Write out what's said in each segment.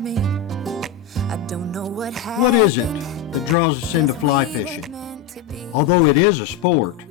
me. I don't know what happened. What is it that draws us into fly fishing? Although it is a sport,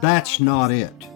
that's not it.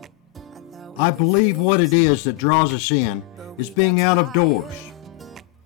I believe what it is that draws us in is being out of doors,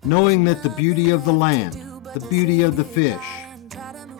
knowing that the beauty of the land, the beauty of the fish,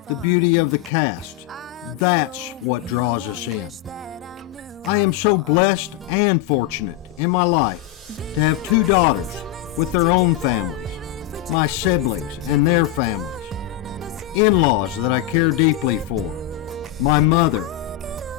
the beauty of the cast, that's what draws us in. I am so blessed and fortunate in my life to have two daughters with their own families, my siblings and their families, in laws that I care deeply for, my mother,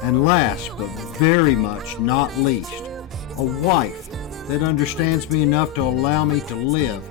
and last but very much not least, a wife that understands me enough to allow me to live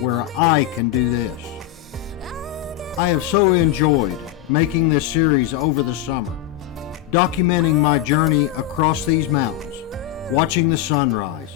where I can do this. I have so enjoyed making this series over the summer, documenting my journey across these mountains, watching the sunrise,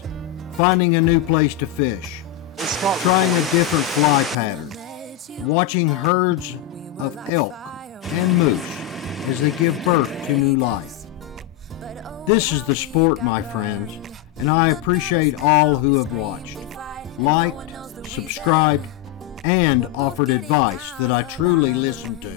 finding a new place to fish, trying a different fly pattern, watching herds of elk and moose as they give birth to new life. This is the sport, my friends, and I appreciate all who have watched, liked, subscribed, and offered advice that I truly listened to.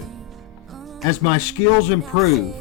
As my skills improve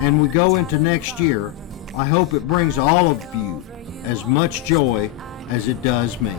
and we go into next year, I hope it brings all of you as much joy as it does me.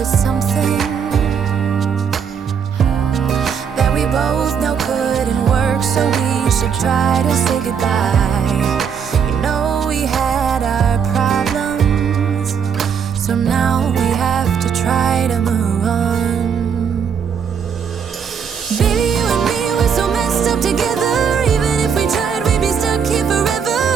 To something that we both know couldn't work, so we should try to say goodbye.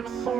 It's so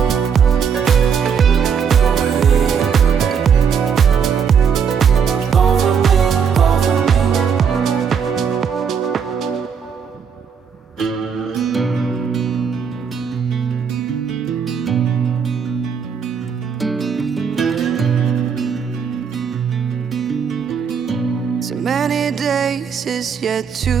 yet to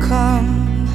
come.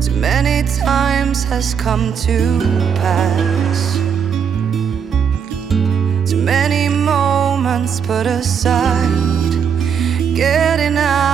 Too many times has come to pass. Too many moments put aside. Getting out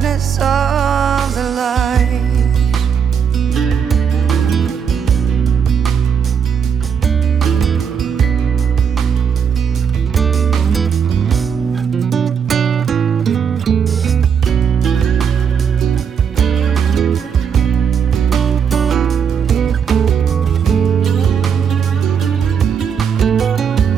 darkness of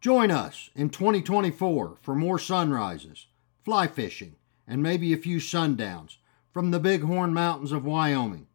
Join us in 2024 for more sunrises, fly fishing, and maybe a few sundowns from the Bighorn Mountains of Wyoming.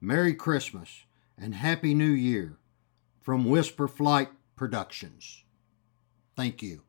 Merry Christmas and Happy New Year from Whisper Flyte Productions. Thank you.